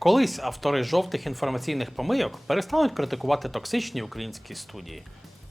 Колись автори жовтих інформаційних помийок перестануть критикувати токсичні українські студії.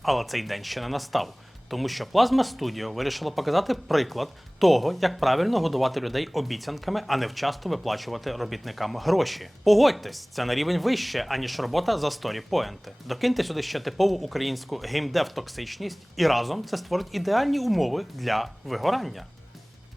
Але цей день ще не настав, тому що Plasma Studio вирішило показати приклад того, як правильно годувати людей обіцянками, а не вчасно виплачувати робітникам гроші. Погодьтесь, це на рівень вище, аніж робота за сторі поінти. Докиньте сюди ще типову українську геймдев токсичність, і разом це створить ідеальні умови для вигорання.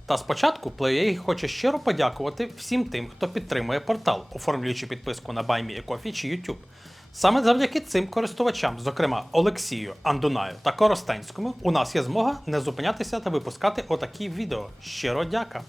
Та спочатку PlayA хоче щиро подякувати всім тим, хто підтримує портал, оформлюючи підписку на BuyMeACoffee чи YouTube. Саме завдяки цим користувачам, зокрема Олексію, Андунаю та Коростенському, у нас є змога не зупинятися та випускати отакі відео. Щиро дяка!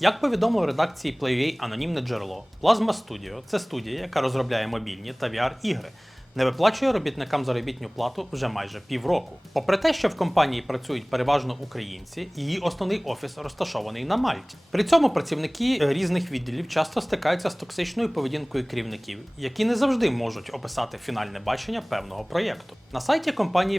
Як повідомило редакції PlayUA анонімне джерело, Plasma Studio – це студія, яка розробляє мобільні та VR-ігри, не виплачує робітникам заробітну плату вже майже півроку. Попри те, що в компанії працюють переважно українці, її основний офіс розташований на Мальті. При цьому працівники е, різних відділів часто стикаються з токсичною поведінкою керівників, які не завжди можуть описати фінальне бачення певного проєкту. На сайті компанії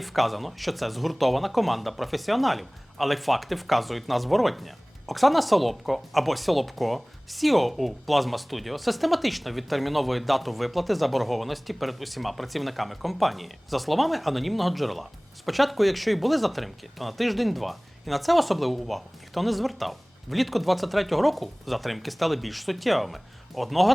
вказано, що це згуртована команда професіоналів, але факти вказують на зворотнє. Оксана Солопко або Солопко, CEO у Plasma Studio, систематично відтерміновує дату виплати заборгованості перед усіма працівниками компанії. За словами анонімного джерела, спочатку, якщо і були затримки, то на тиждень-два, і на це особливу увагу ніхто не звертав. Влітку 23-го року затримки стали більш суттєвими. Одного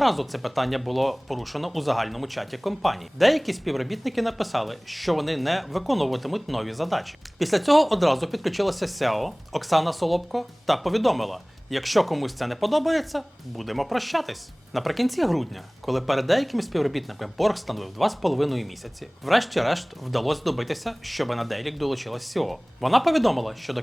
разу це питання було порушено у загальному чаті компанії. Деякі співробітники написали, що вони не виконуватимуть нові задачі. Після цього одразу підключилася SEO Оксана Солопко та повідомила: якщо комусь це не подобається, будемо прощатись. Наприкінці грудня, коли перед деякими співробітниками борг становив 2,5 місяці, врешті-решт вдалося добитися, щоб на Дейлік долучилась SEO. Вона повідомила, що до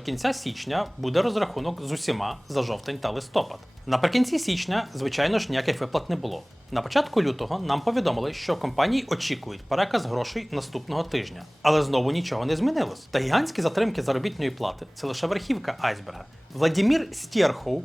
кінця січня буде розрахунок з усіма за жовтень та листопад. Наприкінці січня, звичайно ж, ніяких виплат не було. На початку лютого нам повідомили, що компанії очікують переказ грошей наступного тижня, але знову нічого не змінилось. Та гігантські затримки заробітної плати це лише верхівка айсберга. Владімір Стєрхов,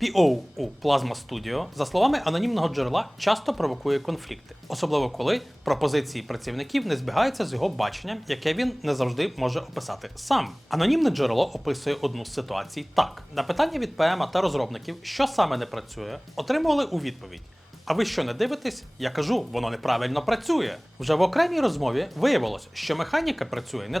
PO у Plasma Studio, за словами анонімного джерела, часто провокує конфлікти, особливо коли пропозиції працівників не збігаються з його баченням, яке він не завжди може описати сам. Анонімне джерело описує одну з ситуацій так: на питання від ПМа та розробників, що саме не працює, отримували у відповідь. А ви що не дивитесь? Я кажу, воно неправильно працює. Вже в окремій розмові виявилось, що механіка працює не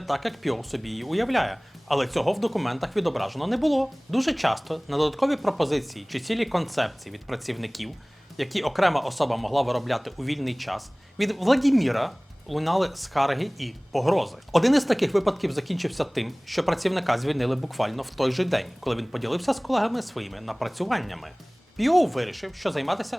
так, як Піо собі її уявляє, але цього в документах відображено не було. Дуже часто на додаткові пропозиції чи цілі концепції від працівників, які окрема особа могла виробляти у вільний час, від Владіміра лунали скарги і погрози. Один із таких випадків закінчився тим, що працівника звільнили буквально в той же день, коли він поділився з колегами своїми напрацюваннями. Піо вирішив, що займатися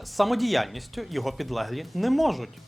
самодіяльністю його підлеглі не можуть.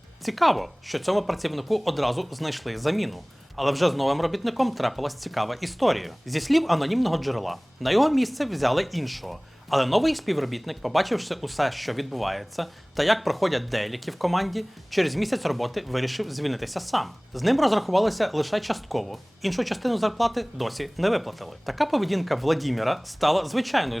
Цікаво, що цьому працівнику одразу знайшли заміну. Але вже з новим робітником трапилась цікава історія. Зі слів анонімного джерела, на його місце взяли іншого. Але новий співробітник, побачивши усе, що відбувається, та як проходять дейліки в команді, через місяць роботи вирішив звільнитися сам. З ним розрахувалися лише частково, іншу частину зарплати досі не виплатили. Така поведінка Владіміра стала звичайною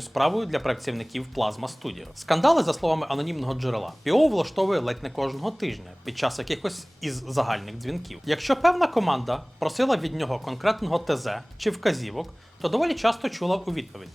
справою для працівників Plasma Studio. Скандали, за словами анонімного джерела, Піо влаштовує ледь не кожного тижня під час якихось із загальних дзвінків. Якщо певна команда просила від нього конкретного ТЗ чи вказівок, то доволі часто чула у відповідь.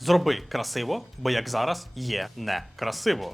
Зроби красиво, бо як зараз є не красиво.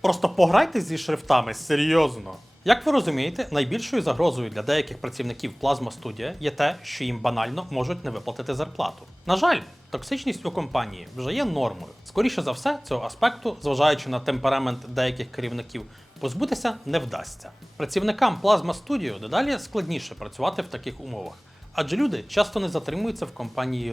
Просто пограйте зі шрифтами серйозно. Як ви розумієте, найбільшою загрозою для деяких працівників Plasma Studio є те, що їм банально можуть не виплатити зарплату. На жаль, токсичність у компанії вже є нормою. Скоріше за все, цього аспекту, зважаючи на темперамент деяких керівників, позбутися не вдасться. Працівникам Plasma Studio дедалі складніше працювати в таких умовах, адже люди часто не затримуються в компанії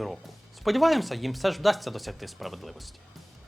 року. Сподіваємося, їм все ж вдасться досягти справедливості.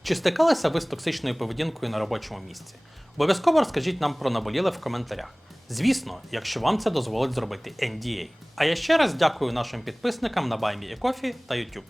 Чи стикалися ви з токсичною поведінкою на робочому місці? Обов'язково розкажіть нам про наболіле в коментарях. Звісно, якщо вам це дозволить зробити NDA. А я ще раз дякую нашим підписникам на BuyMeACoffee та YouTube.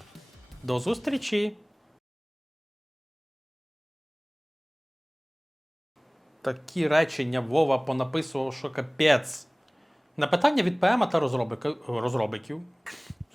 До зустрічі! Такі речення Вова понаписував, що капець. На питання від ПМ та розробики- розробників.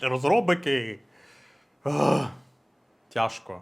Розробики. Ах, Тяжко.